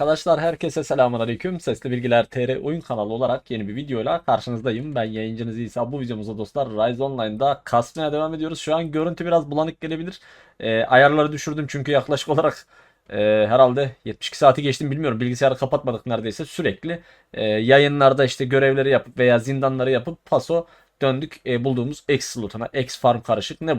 Arkadaşlar herkese selamünaleyküm. Sesli Bilgiler TR oyun kanalı olarak yeni bir videoyla karşınızdayım. Ben yayıncınız İsa. Bu videomuzda dostlar Rise Online'da kasmaya devam ediyoruz. Şu an görüntü biraz bulanık gelebilir. Ee, ayarları düşürdüm çünkü yaklaşık olarak e, herhalde 72 saati geçtim bilmiyorum. Bilgisayarı kapatmadık neredeyse sürekli. e, yayınlarda işte görevleri yapıp veya zindanları yapıp paso döndük e, bulduğumuz X slotuna. X farm karışık ne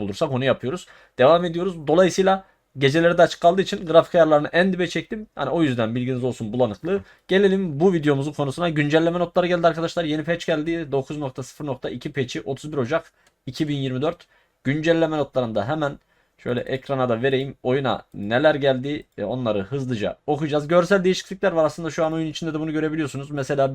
bulursak onu yapıyoruz. Devam ediyoruz. Dolayısıyla Geceleri de açık kaldığı için grafik ayarlarını en dibe çektim. Hani o yüzden bilginiz olsun bulanıklığı. Gelelim bu videomuzun konusuna. Güncelleme notları geldi arkadaşlar. Yeni patch geldi. 9.0.2 patch'i 31 Ocak 2024. Güncelleme notlarında hemen şöyle ekrana da vereyim. Oyuna neler geldi e, onları hızlıca okuyacağız. Görsel değişiklikler var aslında şu an oyun içinde de bunu görebiliyorsunuz. Mesela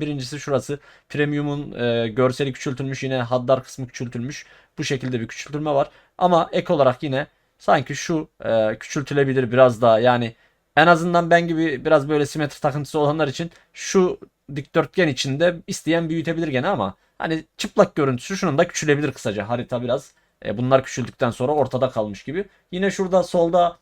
birincisi şurası. Premium'un e, görseli küçültülmüş. Yine haddar kısmı küçültülmüş. Bu şekilde bir küçültülme var. Ama ek olarak yine sanki şu e, küçültülebilir biraz daha. Yani en azından ben gibi biraz böyle simetri takıntısı olanlar için şu dikdörtgen içinde isteyen büyütebilir gene ama hani çıplak görüntüsü şunun da küçülebilir kısaca. Harita biraz e, bunlar küçüldükten sonra ortada kalmış gibi. Yine şurada solda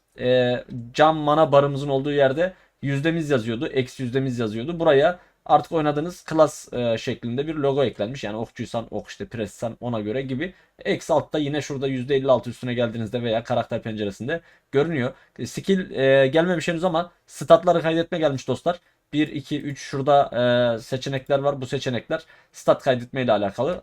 e, cam mana barımızın olduğu yerde yüzdemiz yazıyordu. Eksi yüzdemiz yazıyordu. Buraya artık oynadığınız klas e, şeklinde bir logo eklenmiş. Yani okçuysan ok işte pressan ona göre gibi. Eksi altta yine şurada %56 üstüne geldiğinizde veya karakter penceresinde görünüyor. E, skill e, gelmemiş henüz ama statları kaydetme gelmiş dostlar. 1, 2, 3 şurada e, seçenekler var. Bu seçenekler stat kaydetme ile alakalı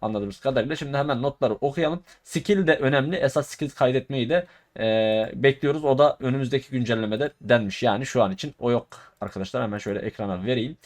anladığımız kadarıyla. Şimdi hemen notları okuyalım. Skill de önemli. Esas skill kaydetmeyi de e, bekliyoruz. O da önümüzdeki güncellemede denmiş. Yani şu an için o yok arkadaşlar. Hemen şöyle ekrana vereyim.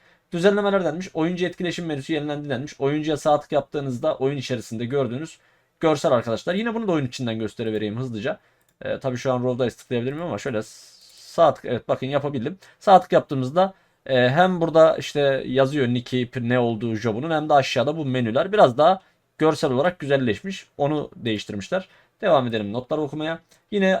Düzenlemeler denmiş. Oyuncu etkileşim menüsü yenilendi denmiş. Oyuncuya sağ tık yaptığınızda oyun içerisinde gördüğünüz görsel arkadaşlar. Yine bunu da oyun içinden gösterevereyim hızlıca. E, tabii şu an Roll'da tıklayabilirim ama şöyle sağ tık evet bakın yapabildim. Sağ tık yaptığımızda e, hem burada işte yazıyor Nick'i ne olduğu jobunun hem de aşağıda bu menüler biraz daha görsel olarak güzelleşmiş. Onu değiştirmişler. Devam edelim notları okumaya. Yine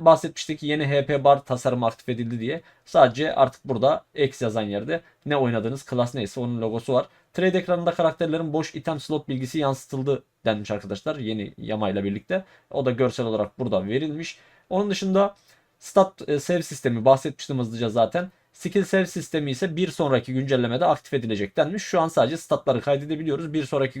bahsetmiştik yeni HP bar tasarımı aktif edildi diye. Sadece artık burada X yazan yerde ne oynadığınız klas neyse onun logosu var. Trade ekranında karakterlerin boş item slot bilgisi yansıtıldı denmiş arkadaşlar yeni yamayla birlikte. O da görsel olarak burada verilmiş. Onun dışında stat e, save sistemi bahsetmiştim hızlıca zaten. Skill save sistemi ise bir sonraki güncellemede aktif edilecek denmiş. Şu an sadece statları kaydedebiliyoruz. Bir sonraki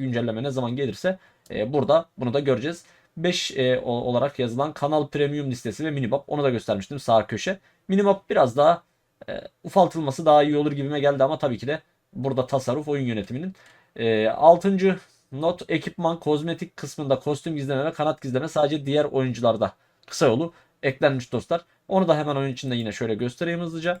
güncelleme ne zaman gelirse e, burada bunu da göreceğiz. 5 e, olarak yazılan kanal premium listesi ve minimap onu da göstermiştim sağ köşe. Minimap biraz daha e, ufaltılması daha iyi olur gibime geldi ama tabii ki de burada tasarruf oyun yönetiminin. E, 6. not ekipman kozmetik kısmında kostüm gizleme ve kanat gizleme sadece diğer oyuncularda kısa yolu eklenmiş dostlar. Onu da hemen oyun içinde yine şöyle göstereyim hızlıca.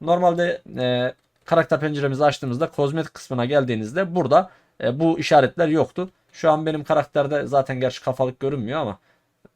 Normalde e, karakter penceremizi açtığımızda kozmetik kısmına geldiğinizde burada e, bu işaretler yoktu. Şu an benim karakterde zaten gerçi kafalık görünmüyor ama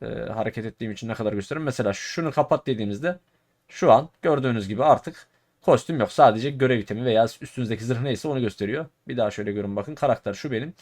e, hareket ettiğim için ne kadar gösteririm. Mesela şunu kapat dediğimizde şu an gördüğünüz gibi artık kostüm yok. Sadece görev itemi veya üstünüzdeki zırh neyse onu gösteriyor. Bir daha şöyle görün bakın karakter şu benim.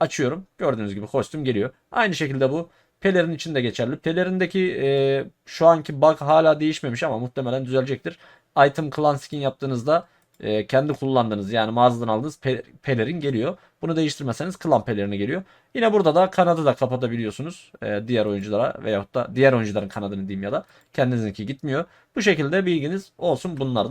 Açıyorum. Gördüğünüz gibi kostüm geliyor. Aynı şekilde bu Pelerin için de geçerli. Pelerindeki e, şu anki bug hala değişmemiş ama muhtemelen düzelecektir. Item clan skin yaptığınızda e, kendi kullandığınız yani mağazadan aldığınız pe pelerin geliyor. Bunu değiştirmezseniz klan pelerini geliyor. Yine burada da kanadı da kapatabiliyorsunuz e, diğer oyunculara veyahut da diğer oyuncuların kanadını diyeyim ya da kendinizinki gitmiyor. Bu şekilde bilginiz olsun. Bunlar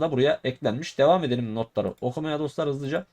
da buraya eklenmiş. Devam edelim notları okumaya dostlar hızlıca.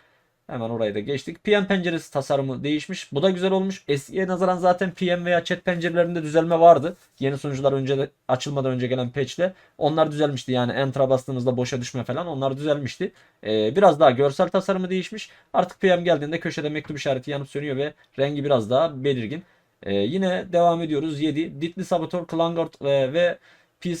Hemen orayı da geçtik. PM penceresi tasarımı değişmiş. Bu da güzel olmuş. Eskiye nazaran zaten PM veya chat pencerelerinde düzelme vardı. Yeni sunucular önce de, açılmadan önce gelen patchle. Onlar düzelmişti. Yani enter'a bastığımızda boşa düşme falan onlar düzelmişti. Ee, biraz daha görsel tasarımı değişmiş. Artık PM geldiğinde köşede mektup işareti yanıp sönüyor ve rengi biraz daha belirgin. Ee, yine devam ediyoruz. 7. Ditli Saboteur, Klangord ve, ve Peace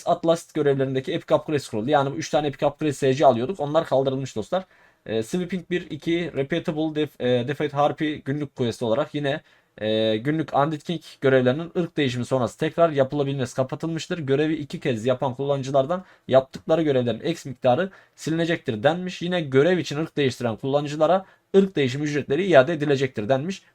Atlas görevlerindeki Epic Upgrade Scroll. Yani bu 3 tane Epic Upgrade SC alıyorduk. Onlar kaldırılmış dostlar. E, Sweeping 1, 2, Repeatable Def, e, Defeat Harpy günlük quest olarak yine e, günlük Undead King görevlerinin ırk değişimi sonrası tekrar yapılabilmesi kapatılmıştır. Görevi iki kez yapan kullanıcılardan yaptıkları görevlerin X miktarı silinecektir denmiş. Yine görev için ırk değiştiren kullanıcılara ırk değişim ücretleri iade edilecektir denmiş.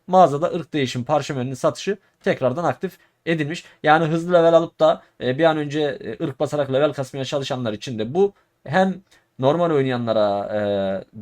Mağazada ırk değişim parşömeninin satışı tekrardan aktif edilmiş. Yani hızlı level alıp da e, bir an önce e, ırk basarak level kasmaya çalışanlar için de bu hem normal oynayanlara e,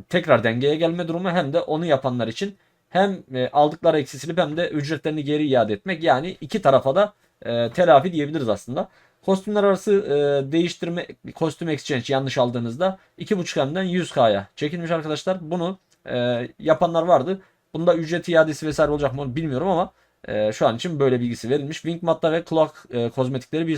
tekrar dengeye gelme durumu hem de onu yapanlar için hem e, aldıkları eksi hem de ücretlerini geri iade etmek yani iki tarafa da e, telafi diyebiliriz aslında. Kostümler arası e, değiştirme kostüm exchange yanlış aldığınızda 2.5M'den 100K'ya çekilmiş arkadaşlar. Bunu e, yapanlar vardı. Bunda ücret iadesi vesaire olacak mı bilmiyorum ama e, şu an için böyle bilgisi verilmiş. Wingmat'ta ve Cloak e, kozmetikleri bir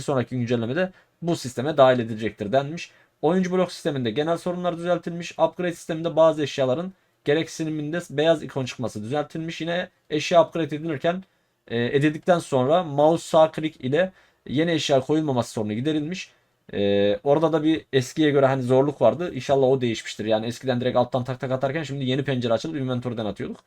sonraki güncellemede bu sisteme dahil edilecektir denmiş. Oyuncu blok sisteminde genel sorunlar düzeltilmiş. Upgrade sisteminde bazı eşyaların gereksiniminde beyaz ikon çıkması düzeltilmiş. Yine eşya upgrade edilirken e, edildikten sonra mouse sağ klik ile yeni eşya koyulmaması sorunu giderilmiş. E, orada da bir eskiye göre hani zorluk vardı. İnşallah o değişmiştir. Yani eskiden direkt alttan tak tak atarken şimdi yeni pencere açılıp inventörden atıyorduk.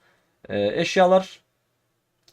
E, eşyalar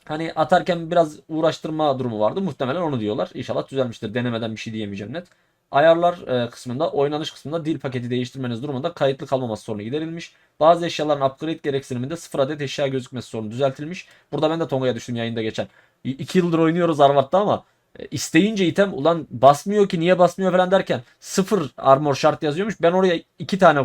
hani atarken biraz uğraştırma durumu vardı. Muhtemelen onu diyorlar. İnşallah düzelmiştir. Denemeden bir şey diyemeyeceğim net. Ayarlar e, kısmında, oynanış kısmında dil paketi değiştirmeniz durumunda kayıtlı kalmaması sorunu giderilmiş. Bazı eşyaların upgrade gereksiniminde 0 adet eşya gözükmesi sorunu düzeltilmiş. Burada ben de Tonga'ya düştüm yayında geçen. 2 yıldır oynuyoruz Arvat'ta ama e, isteyince item ulan basmıyor ki niye basmıyor falan derken 0 armor şart yazıyormuş. Ben oraya 2 tane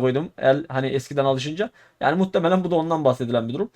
koydum. El hani eskiden alışınca. Yani muhtemelen bu da ondan bahsedilen bir durum.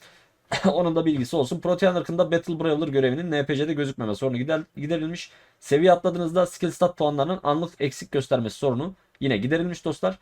Onun da bilgisi olsun. Protean ırkında Battle Brawler görevinin NPC'de gözükmeme sorunu gider, giderilmiş. Seviye atladığınızda skill stat puanlarının anlık eksik göstermesi sorunu yine giderilmiş dostlar.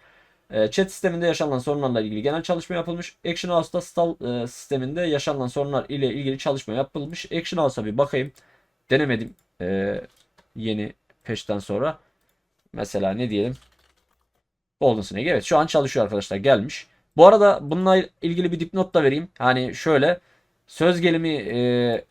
E, Chat sisteminde yaşanan sorunlarla ilgili genel çalışma yapılmış. Action House'da stall e, sisteminde yaşanan sorunlar ile ilgili çalışma yapılmış. Action House'a bir bakayım. Denemedim e, yeni peşten sonra. Mesela ne diyelim? Golden Snake. Evet şu an çalışıyor arkadaşlar gelmiş. Bu arada bununla ilgili bir dipnot da vereyim. Hani şöyle söz gelimi e,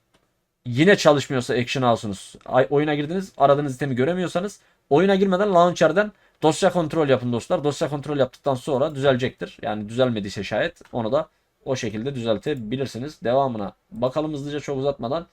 yine çalışmıyorsa Action House'unuz oyuna girdiniz aradığınız itemi göremiyorsanız oyuna girmeden launcher'den dosya kontrol yapın dostlar. Dosya kontrol yaptıktan sonra düzelecektir. Yani düzelmediyse şayet onu da o şekilde düzeltebilirsiniz. Devamına bakalım hızlıca çok uzatmadan.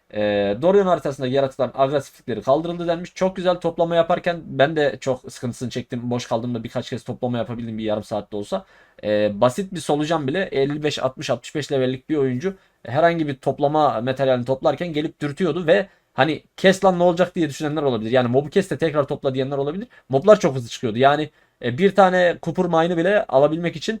E, Dorian haritasında yaratılan agresiflikleri kaldırıldı denmiş. Çok güzel toplama yaparken ben de çok sıkıntısını çektim. Boş kaldığımda birkaç kez toplama yapabildim bir yarım saatte olsa. E, basit bir solucan bile 55 60 65 levellik bir oyuncu herhangi bir toplama materyalini toplarken gelip dürtüyordu ve hani kes lan ne olacak diye düşünenler olabilir. Yani mobu kes de tekrar topla diyenler olabilir. Moblar çok hızlı çıkıyordu. Yani e, bir tane kupur mine'ı bile alabilmek için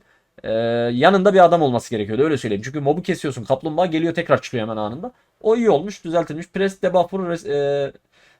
e, yanında bir adam olması gerekiyordu öyle söyleyeyim. Çünkü mobu kesiyorsun kaplumbağa geliyor tekrar çıkıyor hemen anında. O iyi olmuş düzeltilmiş. Press debuff'un e,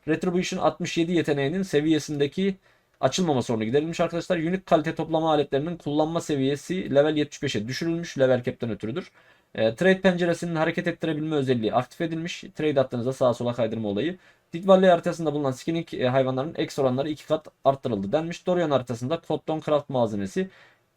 Retribution 67 yeteneğinin seviyesindeki açılmama sorunu giderilmiş arkadaşlar. Unique kalite toplama aletlerinin kullanma seviyesi level 75'e düşürülmüş. Level cap'ten ötürüdür. E, trade penceresinin hareket ettirebilme özelliği aktif edilmiş. Trade attığınızda sağa sola kaydırma olayı. Dit Valley haritasında bulunan skinning e, hayvanların X oranları 2 kat arttırıldı denmiş. Dorian haritasında Cotton Craft malzemesi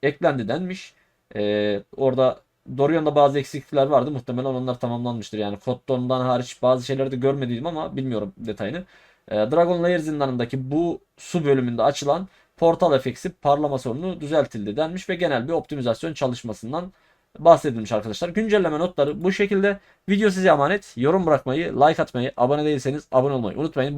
eklendi denmiş. E, orada Dorian'da bazı eksiklikler vardı. Muhtemelen onlar tamamlanmıştır. Yani Cotton'dan hariç bazı şeyleri de görmediydim ama bilmiyorum detayını. E, Dragon Lair zindanındaki bu su bölümünde açılan portal efeksi parlama sorunu düzeltildi denmiş ve genel bir optimizasyon çalışmasından bahsedilmiş arkadaşlar. Güncelleme notları bu şekilde. Video size emanet. Yorum bırakmayı, like atmayı, abone değilseniz abone olmayı unutmayın.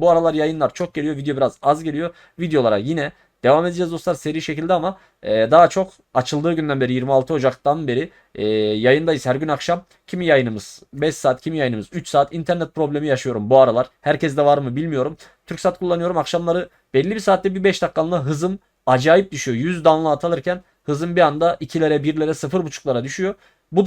Bu aralar yayınlar çok geliyor. Video biraz az geliyor. Videolara yine devam edeceğiz dostlar seri şekilde ama e, daha çok açıldığı günden beri 26 Ocak'tan beri e, yayındayız her gün akşam. Kimi yayınımız 5 saat, kimi yayınımız 3 saat. İnternet problemi yaşıyorum bu aralar. Herkeste var mı bilmiyorum. TürkSat kullanıyorum. Akşamları belli bir saatte bir 5 dakikalığına hızım acayip düşüyor. 100 download alırken hızım bir anda 2'lere, 1'lere, 0.5'lara düşüyor. Bu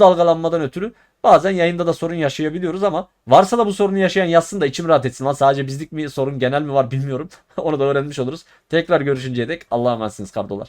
dalgalanmadan ötürü bazen yayında da sorun yaşayabiliyoruz ama varsa da bu sorunu yaşayan yazsın da içim rahat etsin. Lan sadece bizlik mi sorun genel mi var bilmiyorum. Onu da öğrenmiş oluruz. Tekrar görüşünceye dek Allah'a emanetsiniz kardolar.